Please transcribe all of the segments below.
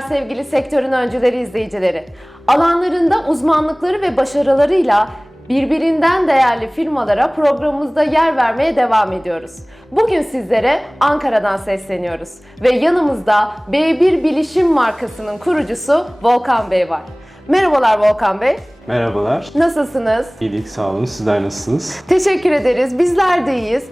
sevgili sektörün öncüleri izleyicileri. Alanlarında uzmanlıkları ve başarılarıyla birbirinden değerli firmalara programımızda yer vermeye devam ediyoruz. Bugün sizlere Ankara'dan sesleniyoruz ve yanımızda B1 Bilişim markasının kurucusu Volkan Bey var. Merhabalar Volkan Bey. Merhabalar. Nasılsınız? İyilik, sağ olun. Sizler nasılsınız? Teşekkür ederiz. Bizler de iyiyiz.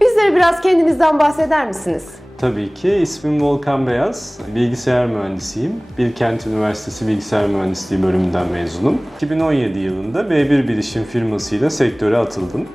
Bizlere biraz kendinizden bahseder misiniz? Tabii ki. ismim Volkan Beyaz. Bilgisayar mühendisiyim. Bilkent Üniversitesi Bilgisayar Mühendisliği bölümünden mezunum. 2017 yılında B1 Bilişim firmasıyla sektöre atıldım.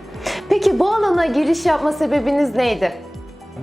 Peki bu alana giriş yapma sebebiniz neydi?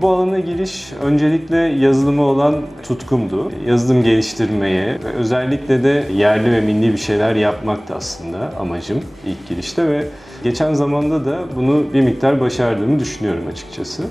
Bu alana giriş öncelikle yazılıma olan tutkumdu. Yazılım geliştirmeye ve özellikle de yerli ve milli bir şeyler yapmaktı aslında amacım ilk girişte ve geçen zamanda da bunu bir miktar başardığımı düşünüyorum açıkçası.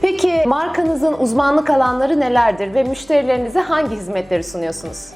Peki markanızın uzmanlık alanları nelerdir ve müşterilerinize hangi hizmetleri sunuyorsunuz?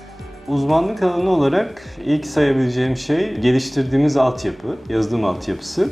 Uzmanlık alanı olarak ilk sayabileceğim şey geliştirdiğimiz altyapı, yazılım altyapısı.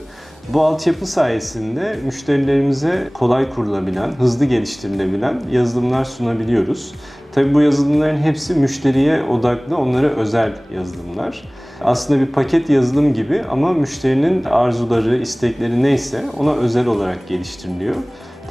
Bu altyapı sayesinde müşterilerimize kolay kurulabilen, hızlı geliştirilebilen yazılımlar sunabiliyoruz. Tabii bu yazılımların hepsi müşteriye odaklı, onlara özel yazılımlar. Aslında bir paket yazılım gibi ama müşterinin arzuları, istekleri neyse ona özel olarak geliştiriliyor.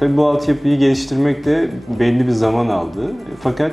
Tabii bu altyapıyı geliştirmek de belli bir zaman aldı. Fakat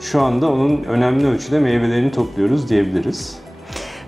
şu anda onun önemli ölçüde meyvelerini topluyoruz diyebiliriz.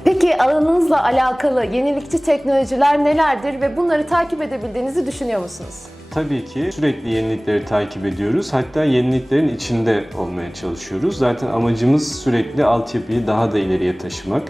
Peki alanınızla alakalı yenilikçi teknolojiler nelerdir ve bunları takip edebildiğinizi düşünüyor musunuz? Tabii ki sürekli yenilikleri takip ediyoruz. Hatta yeniliklerin içinde olmaya çalışıyoruz. Zaten amacımız sürekli altyapıyı daha da ileriye taşımak,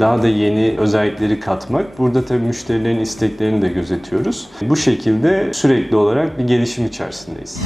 daha da yeni özellikleri katmak. Burada tabii müşterilerin isteklerini de gözetiyoruz. Bu şekilde sürekli olarak bir gelişim içerisindeyiz.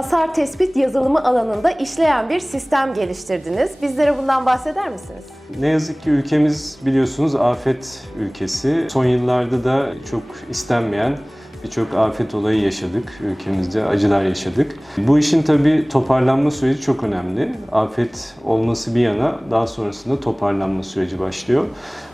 Hasar tespit yazılımı alanında işleyen bir sistem geliştirdiniz. Bizlere bundan bahseder misiniz? Ne yazık ki ülkemiz biliyorsunuz afet ülkesi. Son yıllarda da çok istenmeyen birçok afet olayı yaşadık ülkemizde, acılar yaşadık. Bu işin tabii toparlanma süreci çok önemli. Afet olması bir yana daha sonrasında toparlanma süreci başlıyor.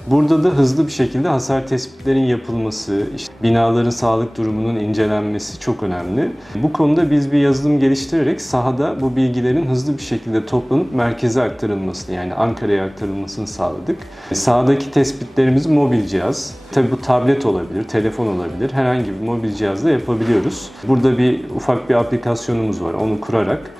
Burada da hızlı bir şekilde hasar tespitlerin yapılması, işte binaların sağlık durumunun incelenmesi çok önemli. Bu konuda biz bir yazılım geliştirerek sahada bu bilgilerin hızlı bir şekilde toplanıp merkeze aktarılmasını yani Ankara'ya aktarılmasını sağladık. Sahadaki tespitlerimizi mobil cihaz, tabii bu tablet olabilir, telefon olabilir, herhangi bir mobil cihazla yapabiliyoruz. Burada bir ufak bir aplikasyonumuz var, onu kurarak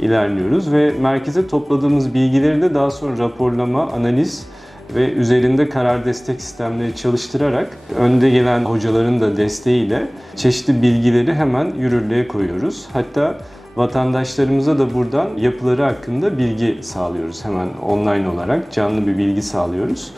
ilerliyoruz ve merkeze topladığımız bilgileri de daha sonra raporlama, analiz ve üzerinde karar destek sistemleri çalıştırarak önde gelen hocaların da desteğiyle çeşitli bilgileri hemen yürürlüğe koyuyoruz. Hatta vatandaşlarımıza da buradan yapıları hakkında bilgi sağlıyoruz. Hemen online olarak canlı bir bilgi sağlıyoruz.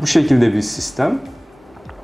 Bu şekilde bir sistem.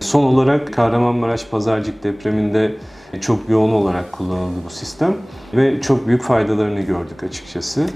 Son olarak Kahramanmaraş Pazarcık depreminde çok yoğun olarak kullanıldı bu sistem ve çok büyük faydalarını gördük açıkçası.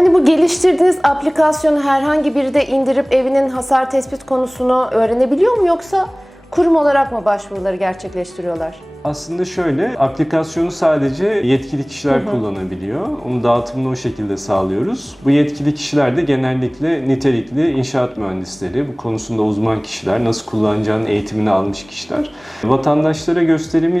Bu geliştirdiğiniz aplikasyonu herhangi biri de indirip evinin hasar tespit konusunu öğrenebiliyor mu yoksa kurum olarak mı başvuruları gerçekleştiriyorlar? Aslında şöyle, aplikasyonu sadece yetkili kişiler kullanabiliyor. Onun dağıtımını o şekilde sağlıyoruz. Bu yetkili kişiler de genellikle nitelikli inşaat mühendisleri, bu konusunda uzman kişiler, nasıl kullanacağının eğitimini almış kişiler. Vatandaşlara gösterimi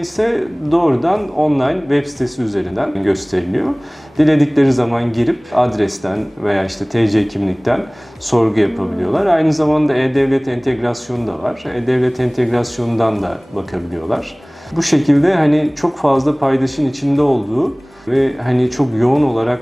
ise doğrudan online web sitesi üzerinden gösteriliyor. Diledikleri zaman girip adresten veya işte TC kimlikten sorgu yapabiliyorlar. Aynı zamanda e-devlet entegrasyonu da var. E-devlet entegrasyonundan da bakabiliyorlar. Bu şekilde hani çok fazla paydaşın içinde olduğu ve hani çok yoğun olarak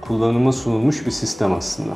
kullanıma sunulmuş bir sistem aslında.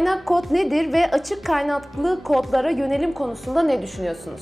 Kaynak kod nedir ve açık kaynaklı kodlara yönelim konusunda ne düşünüyorsunuz?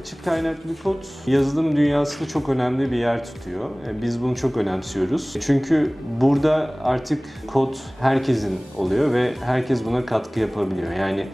Açık kaynaklı kod yazılım dünyasında çok önemli bir yer tutuyor. E, Biz bunu çok önemsiyoruz. Çünkü burada artık kod herkesin oluyor ve herkes buna katkı yapabiliyor. Yani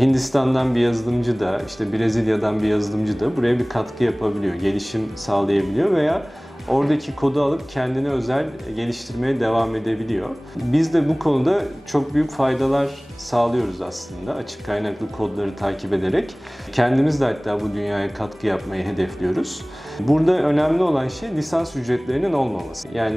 Hindistan'dan bir yazılımcı da, işte Brezilya'dan bir yazılımcı da buraya bir katkı yapabiliyor, gelişim sağlayabiliyor veya oradaki kodu alıp kendine özel geliştirmeye devam edebiliyor. Biz de bu konuda çok büyük faydalar sağlıyoruz aslında açık kaynaklı kodları takip ederek. Kendimiz de hatta bu dünyaya katkı yapmayı hedefliyoruz. Burada önemli olan şey lisans ücretlerinin olmaması. Yani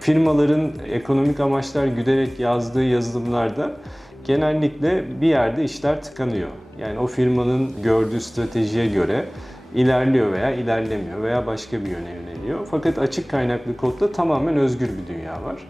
firmaların ekonomik amaçlar güderek yazdığı yazılımlarda genellikle bir yerde işler tıkanıyor. Yani o firmanın gördüğü stratejiye göre ilerliyor veya ilerlemiyor veya başka bir yöne yöneliyor. Fakat açık kaynaklı kodda tamamen özgür bir dünya var.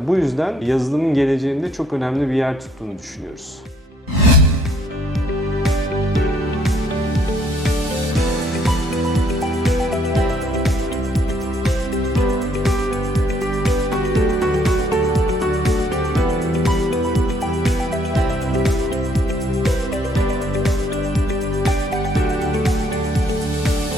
Bu yüzden yazılımın geleceğinde çok önemli bir yer tuttuğunu düşünüyoruz.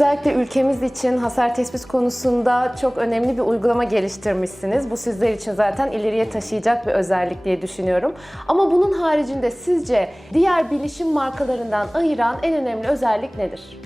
Özellikle ülkemiz için hasar tespit konusunda çok önemli bir uygulama geliştirmişsiniz. Bu sizler için zaten ileriye taşıyacak bir özellik diye düşünüyorum. Ama bunun haricinde sizce diğer bilişim markalarından ayıran en önemli özellik nedir?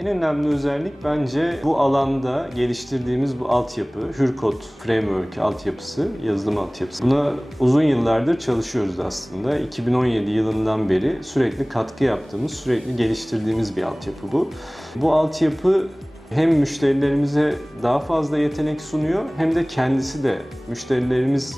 En önemli özellik bence bu alanda geliştirdiğimiz bu altyapı, Hürkod Framework altyapısı, yazılım altyapısı. Buna uzun yıllardır çalışıyoruz aslında. 2017 yılından beri sürekli katkı yaptığımız, sürekli geliştirdiğimiz bir altyapı bu. Bu altyapı hem müşterilerimize daha fazla yetenek sunuyor hem de kendisi de müşterilerimiz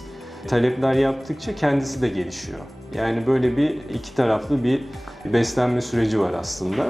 talepler yaptıkça kendisi de gelişiyor. Yani böyle bir iki taraflı bir beslenme süreci var aslında.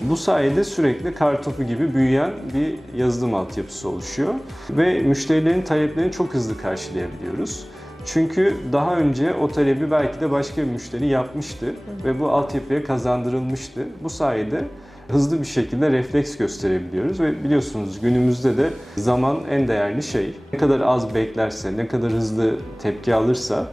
Bu sayede sürekli kartopu gibi büyüyen bir yazılım altyapısı oluşuyor ve müşterilerin taleplerini çok hızlı karşılayabiliyoruz. Çünkü daha önce o talebi belki de başka bir müşteri yapmıştı ve bu altyapıya kazandırılmıştı. Bu sayede hızlı bir şekilde refleks gösterebiliyoruz ve biliyorsunuz günümüzde de zaman en değerli şey. Ne kadar az beklerse, ne kadar hızlı tepki alırsa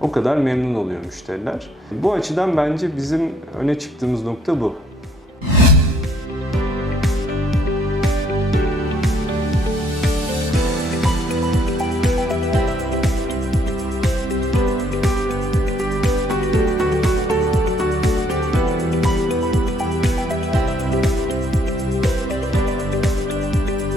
o kadar memnun oluyor müşteriler. Bu açıdan bence bizim öne çıktığımız nokta bu.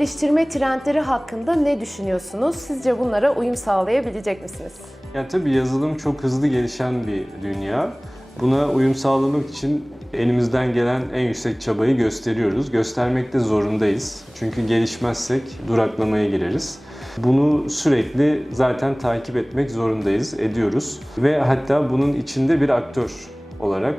Geliştirme trendleri hakkında ne düşünüyorsunuz? Sizce bunlara uyum sağlayabilecek misiniz? Yani tabii yazılım çok hızlı gelişen bir dünya. Buna uyum sağlamak için elimizden gelen en yüksek çabayı gösteriyoruz. Göstermek de zorundayız. Çünkü gelişmezsek duraklamaya gireriz. Bunu sürekli zaten takip etmek zorundayız, ediyoruz. Ve hatta bunun içinde bir aktör olarak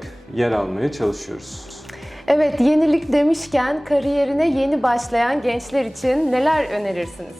yer almaya çalışıyoruz. Evet, yenilik demişken kariyerine yeni başlayan gençler için neler önerirsiniz?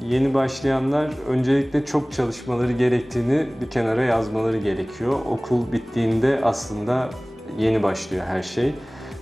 Yeni başlayanlar öncelikle çok çalışmaları gerektiğini bir kenara yazmaları gerekiyor. Okul bittiğinde aslında yeni başlıyor her şey.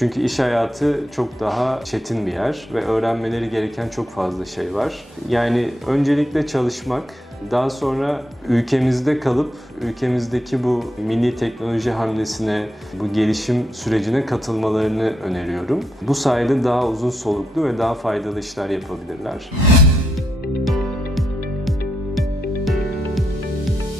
Çünkü iş hayatı çok daha çetin bir yer ve öğrenmeleri gereken çok fazla şey var. Yani öncelikle çalışmak, daha sonra ülkemizde kalıp ülkemizdeki bu milli teknoloji hamlesine, bu gelişim sürecine katılmalarını öneriyorum. Bu sayede daha uzun soluklu ve daha faydalı işler yapabilirler.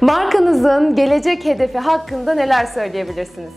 Markanızın gelecek hedefi hakkında neler söyleyebilirsiniz?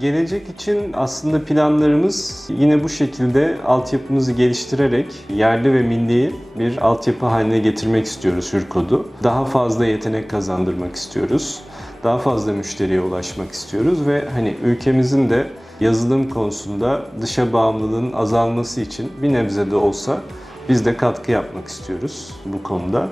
Gelecek için aslında planlarımız yine bu şekilde altyapımızı geliştirerek yerli ve milli bir altyapı haline getirmek istiyoruz Hürkod'u. Daha fazla yetenek kazandırmak istiyoruz. daha fazla müşteriye ulaşmak istiyoruz ve hani ülkemizin de yazılım konusunda dışa bağımlılığın azalması için bir nebze de olsa biz de katkı yapmak istiyoruz bu konuda.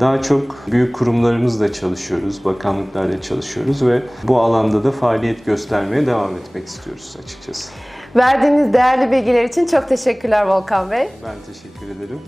Daha çok büyük kurumlarımızla çalışıyoruz, bakanlıklarla çalışıyoruz ve bu alanda da faaliyet göstermeye devam etmek istiyoruz açıkçası. Verdiğiniz değerli bilgiler için çok teşekkürler Volkan Bey. Ben teşekkür ederim.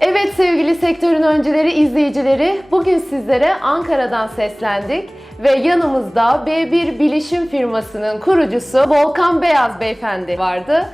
Evet sevgili sektörün öncüleri, izleyicileri, bugün sizlere Ankara'dan seslendik ve yanımızda B1 Bilişim firmasının kurucusu Volkan Beyaz Beyefendi vardı.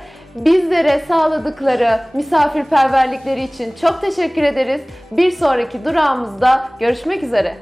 Bizlere sağladıkları misafirperverlikleri için çok teşekkür ederiz. Bir sonraki durağımızda görüşmek üzere.